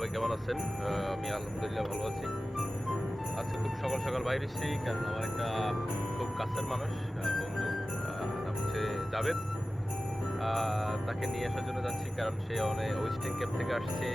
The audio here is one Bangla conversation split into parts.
সবাই কেমন আছেন? আমি আলহামদুলিল্লাহ ভালো আছি। আজকে খুব সকাল সকাল বাইরে এসেছি কারণ আমার একটা খুব কাছের মানুষ বন্ধু নাম হচ্ছে জাভেদ। তাকে নিয়ে আসার জন্য যাচ্ছি কারণ সে অনেক ওয়েস্টার্ন ক্যাম্প থেকে আসছে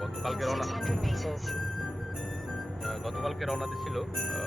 গতকালকে রওনা গতকালকে রওনা দিছিল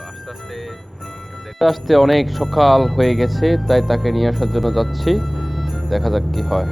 আস্তে আস্তে আসতে অনেক সকাল হয়ে গেছে তাই তাকে নিয়ে আসার জন্য যাচ্ছি। দেখা যাক কি হয়।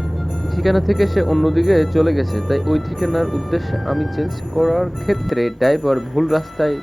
ঠিকানা থেকে সে অন্যদিকে চলে গেছে তাই ওই ঠিকানার উদ্দেশ্যে আমি চেঞ্জ করার ক্ষেত্রে ড্রাইভার ভুল রাস্তায়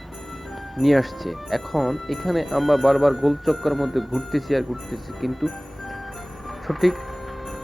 নিয়ে আসছে। এখন এখানে আমরা বারবার গোল চক্করের মধ্যে ঘুরতেছি আর ঘুরতেছি কিন্তু সঠিক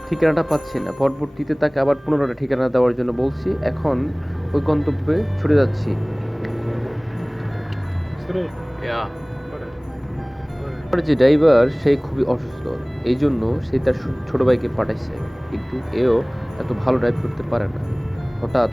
ঠিকানাটা পাচ্ছি না। পরবর্তীতে তাকে আবার পুনরায় ঠিকানা দেওয়ার জন্য বলছি এখন ওই গন্তব্যে ছুটে যাচ্ছি। আমার যে ড্রাইভার সে খুবই অসুস্থ। এই জন্য সে তার ছোট ভাইকে পাঠাইছে। কিন্তু এও এত ভালো ড্রাইভ করতে পারে না। হঠাৎ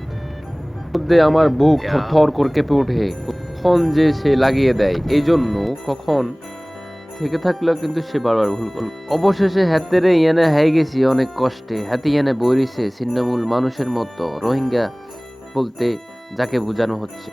মধ্যে আমার বুক. থর করে কেঁপে ওঠে। কখন যে সে লাগিয়ে দেয় এই জন্য কখন থেকে থাকলেও কিন্তু সে বারবার ভুল করল। অবশেষে হাতেরে ইয়ানে হাই গেছি অনেক কষ্টে। হাতে ইয়ানে বইরিছে ছিন্নমূল মানুষের মতো রোহিঙ্গা বলতে যাকে বোঝানো হচ্ছে।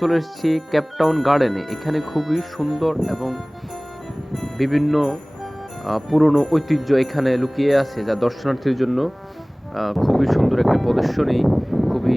চলে এসেছি ক্যাপটাউন গার্ডেনে এখানে খুবই সুন্দর এবং বিভিন্ন পুরনো ঐতিহ্য এখানে লুকিয়ে আছে যা দর্শনার্থীর জন্য খুবই সুন্দর একটি প্রদর্শনী, খুবই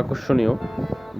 আকর্ষণীয়।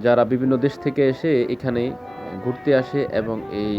যারা বিভিন্ন দেশ থেকে এসে এখানে ঘুরতে আসে এবং এই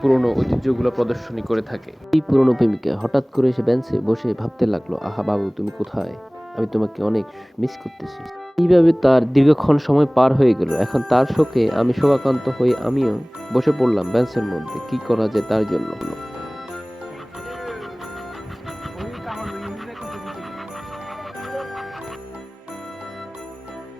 পুরনো ঐতিহ্যগুলো প্রদর্শনী করে থাকে। এই পুরনো প্রেমিকা হঠাৎ করে এসে বেঞ্চে বসে ভাবতে লাগল, আহা বাবু, তুমি কোথায়? আমি তোমাকে অনেক মিস করতেছি। এইভাবে তার দীর্ঘক্ষণ সময় পার হয়ে গেল। এখন তার শোকে আমি শোকাকান্ত হয়ে আমিও বসে পড়লাম বেঞ্চের মধ্যে। কি করা যায় তার জন্য?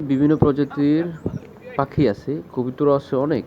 বিভিন্ন প্রজাতির পাখি আছে কবিতর আছে অনেক।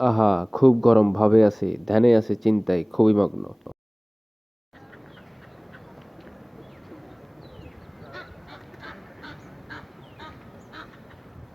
আহা খুব গরম ভাবে আছে ধ্যানে আছে চিন্তায় খুবই মগ্ন।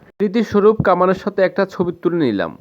স্মৃতিস্বরূপ কামানের সাথে একটা ছবি তুলে নিলাম।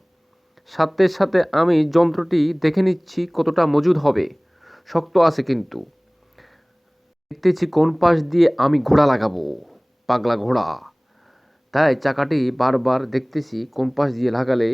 সাথে সাথে আমি যন্ত্রটি দেখে নিচ্ছি কতটা মজুদ হবে। শক্ত আছে কিন্তু। দেখতেছি কোন পাশ দিয়ে আমি ঘোড়া লাগাবো। পাগলা ঘোড়া। তাই চাকাটি বারবার দেখতেছি কোন পাশ দিয়ে লাগালে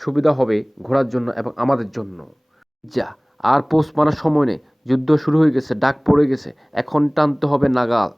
সুবিধা হবে ঘোরার জন্য এবং আমাদের জন্য। যা, আর পোস্ট মারার সময় নেই। যুদ্ধ শুরু হয়ে গেছে, ডাক পড়ে গেছে। এখন টানতে হবে নাগাল।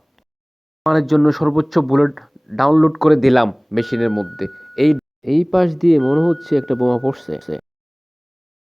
আমার জন্য সর্বোচ্চ বুলেট ডাউনলোড করে দিলাম মেশিনের মধ্যে। এই এই পাশ দিয়ে মনে হচ্ছে একটা বোমা পড়ছে।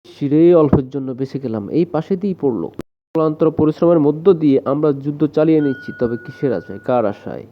সিঁড়ে অল্পের জন্য বেঁচে গেলাম। এই পাশে দিয়েই পড়ল। পরিশ্রমের মধ্য দিয়ে আমরা যুদ্ধ চালিয়ে নিচ্ছি। তবে কিসের আশায়? কার আশায়?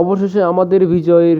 অবশেষে আমাদের বিজয়ের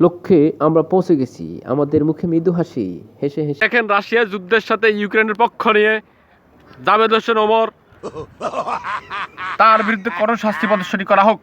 লক্ষ্যে আমরা পৌঁছে গেছি। আমাদের মুখে মৃদু হাসি হেসে হেসে। দেখেন রাশিয়া যুদ্ধের সাথে ইউক্রেনের পক্ষ নিয়ে জাভেদ হোসেন ওমর তার বিরুদ্ধে কঠোর শাস্তি প্রদর্শনী করা হোক।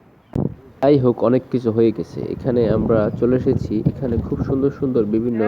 যাই হোক অনেক কিছু হয়ে গেছে। এখানে আমরা চলে এসেছি। এখানে খুব সুন্দর সুন্দর বিভিন্ন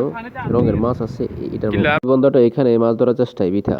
রঙের মাছ আছে। এটার বন্ধটা এখানে মাছ ধরার চেষ্টায় বিথা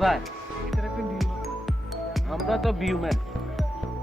কোথায় আমরা তো বিউম্যান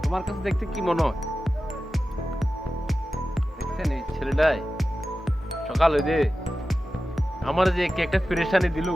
তোমার কাছে দেখতে কি মনে হয়? দেখছেন এই ছেলেটাই? সকাল হয়ে যে আমার যে কি একটা পেরেশানি দিল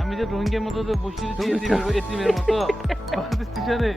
আমি যে রোহিঙ্গার মতো তো বসে এতিমের মতো। স্টেশনে।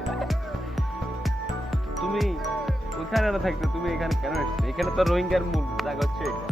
তুমি ওইখানে না থাকতে? তুমি এখানে কেন এসছো? এখানে তো রোহিঙ্গার মূল জায়গা হচ্ছে এটা।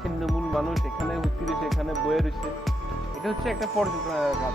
ছিন্নমূল মানুষ এখানে উঠতে এখানে বয়ে রয়েছে। এটা হচ্ছে একটা।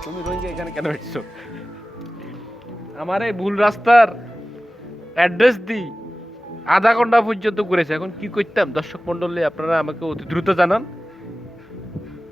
তুমি রোহিঙ্গা এখানে কেন এসছো? আমার এই ভুল রাস্তার অ্যাড্রেস দিই আধা ঘণ্টা পর্যন্ত ঘুরেছে। এখন কি করতাম? দর্শক মন্ডলী আপনারা আমাকে অতি দ্রুত জানান।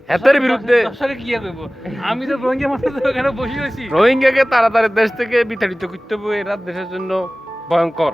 হেতের বিরুদ্ধে কি আমি তো রোহিঙ্গা মতো ওখানে বসে রয়েছি রোহিঙ্গাকে তাড়াতাড়ি দেশ থেকে বিতাড়িত করতে হবে। এরা দেশের জন্য ভয়ঙ্কর।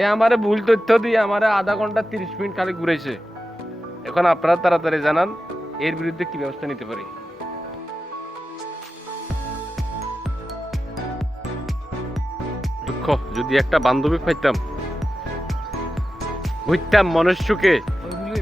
এ আমারে ভুল তথ্য দিয়ে আমারে আধা ঘণ্টা তিরিশ মিনিট খালি ঘুরেছে। এখন আপনারা তাড়াতাড়ি জানান। এর বিরুদ্ধে কি ব্যবস্থা নিতে পারি দুঃখ, যদি একটা বান্ধবী পাইতাম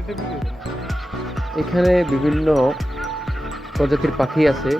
কি করব? এখানে বিভিন্ন প্রজাতির পাখি আছে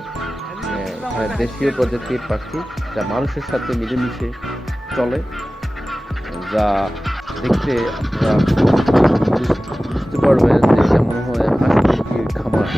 দেশীয় প্রজাতির পাখি যা মানুষের সাথে মিলেমিশে চলে, যা দেখতে আপনারা বুঝতে পারবেন যে মনে হয় আবার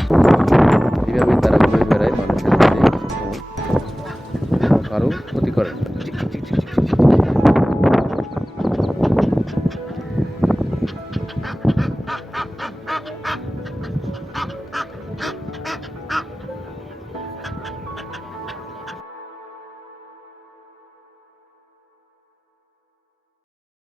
এইভাবেই তারা ঘুরে বেড়ায় মানুষের কারও ক্ষতি করে না।